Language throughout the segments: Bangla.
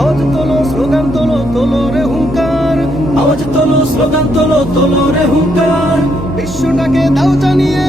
আওয়াজ তোলো, স্লোগান তোলো তোলো রে হুঙ্কার। আওয়াজ তোলো, স্লোগান তোলো তোলো রে হুঙ্কার। বিশ্বটাকে দাও জানিয়ে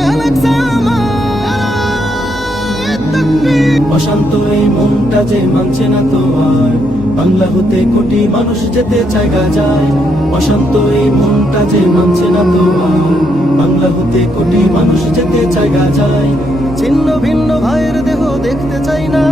অশান্ত এই মনটা যে মানছে না তো আর বাংলা হতে কোটি মানুষ যেতে চাইগা যায়। অশান্ত এই মনটা যে মানছে না তো আর বাংলা হতে কোটি মানুষ যেতে চাইগা যায়। ছিন্ন ভিন্ন ভাইয়ের দেহ দেখতে চাই না।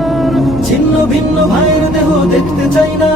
ছিন্ন ভিন্ন ভাইয়ের দেহ দেখতে চাই না।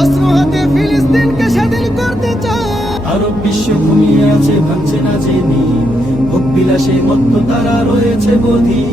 অস্ত্র হাতে ফিলিস্তিনকে স্বাধীন করতে চাই। আরব বিশ্ব ঘুমিয়ে আছে, ভাঙছে না জেনি ভোগ বিলাসে মত্ত তারা রয়েছে বধি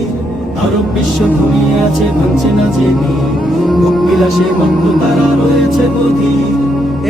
আরব বিশ্ব ঘুমিয়ে আছে, ভাঙছে না জেনি ভোগ বিলাসে মত্ত তারা রয়েছে বধি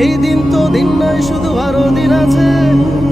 এই দিন তো দিন নয়, শুধু আরও দিন আছে।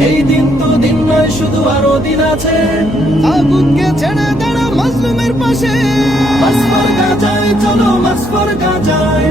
এই দিন তো দিন নয়, শুধু আরও দিন আছে। আগুনকে ছেড়ে মাসফর গাজায় চলো মাসফর গাজায়।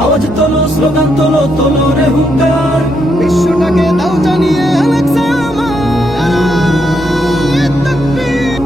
আওয়াজ তোলো, স্লোগান তোলো তোলো রে বিশ্বটাকে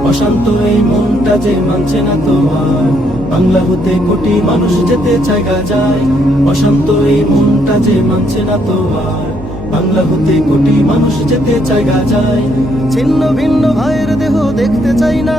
অশান্ত এই মনটা যে মানছে না তো আর বাংলা হতে কোটি মানুষ যেতে চাইগা যায়। অশান্ত এই মনটা যে মানছে না তো আর। বাংলা হতে কোটি মানুষ যেতে চাইগা যায়। ছিন্ন ভিন্ন ভাইয়ের দেহ দেখতে চাই না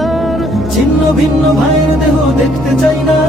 ছিন্ন ভিন্ন ভাইয়ের দেহ দেখতে চাই না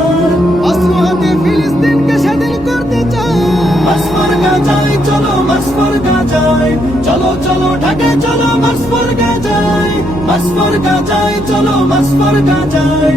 অস্ত্র হাতে ফিলিস্তিনকে স্বাধীন করতে চাই। মাসফর গাজায় চলো মাসফর গাজায় চলো চলো ঢাকায় চলো মাসফর গাজায় মাসফর গাজায় চলো মাসফর গাজায়